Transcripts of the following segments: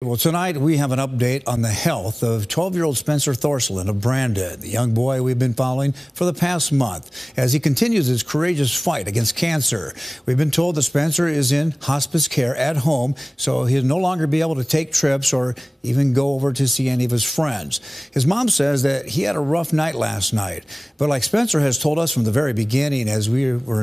Well, tonight we have an update on the health of 12 year old Spencer Thorselin of Brandon, the young boy we've been following for the past month as he continues his courageous fight against cancer. We've been told that Spencer is in hospice care at home, so he'll no longer be able to take trips or even go over to see any of his friends. His mom says that he had a rough night last night, but like Spencer has told us from the very beginning, as we were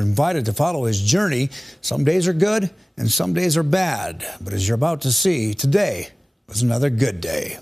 invited to follow his journey, some days are good and some days are bad. But as you're about to see, today was another good day.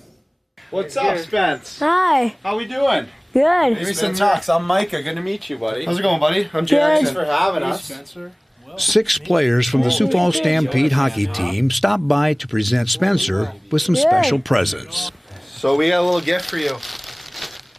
What's up, Spence? Hi. How we doing? Good. Give me some talks. I'm Micah. Good to meet you, buddy. How's it going, buddy? I'm Thanks for having us. Spencer. Six players from the Sioux Falls Stampede hockey team stopped by to present Spencer with some special presents. So we got a little gift for you.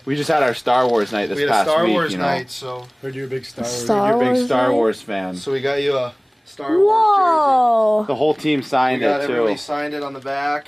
We just had our Star Wars night this We had a past Star week. Wars you know. night, so Heard you're a big Star Wars. Star You're a big Star night? Wars fan. so we got you a Star Wars Whoa. The whole team jersey. We signed got it everybody too. signed it on the back.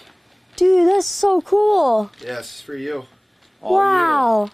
Dude, that's so cool. Yes, for you. All you. wow.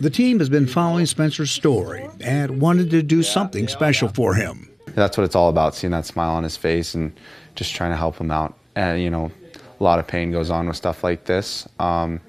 The team has been following Spencer's story and wanted to do something special for him. that's what it's all about seeing that smile on his face and just trying to help him out and you know a lot of pain goes on with stuff like this um,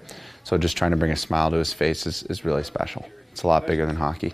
so just trying to bring a smile to his face is, is really special it's a lot bigger than hockey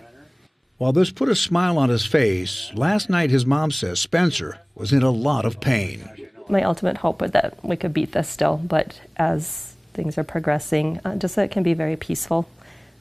While this put a smile on his face, last night his mom says Spencer was in a lot of pain. My ultimate hope was that we could beat this still, but as things are progressing, uh, just that it can be very peaceful.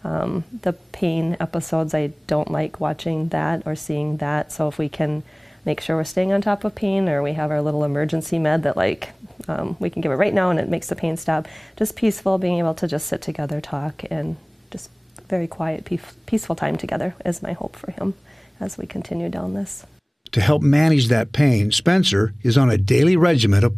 Um, the pain episodes, I don't like watching that or seeing that. So if we can make sure we're staying on top of pain, or we have our little emergency med that like um, we can give it right now and it makes the pain stop. Just peaceful, being able to just sit together, talk, and just very quiet, peaceful time together is my hope for him as we continue down this. To help manage that pain, Spencer is on a daily regimen of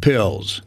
pills.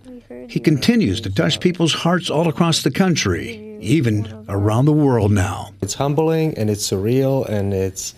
He continues to touch people's hearts all across the country, even around the world now. It's humbling and it's surreal and it's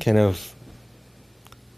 kind of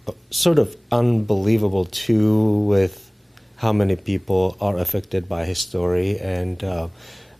uh, sort of unbelievable too with how many people are affected by his story and uh,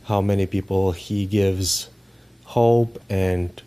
how many people he gives hope and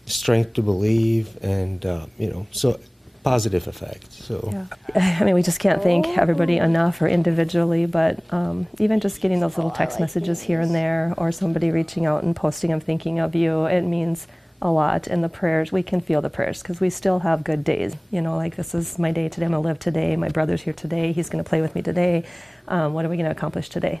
strength to believe and uh, you know so positive effect so Yeah. I mean, we just can't thank everybody enough or individually, but um, even just getting those little text messages here and there or somebody reaching out and posting, I'm thinking of you, it means a lot. And the prayers, we can feel the prayers because we still have good days. You know, like this is my day today, I'm to live today. My brother's here today, he's going to play with me today. Um, what are we going to accomplish today?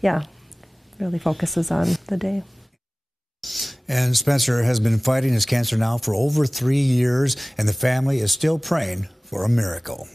Yeah, really focuses on the day. And Spencer has been fighting his cancer now for over three years, and the family is still praying for a miracle.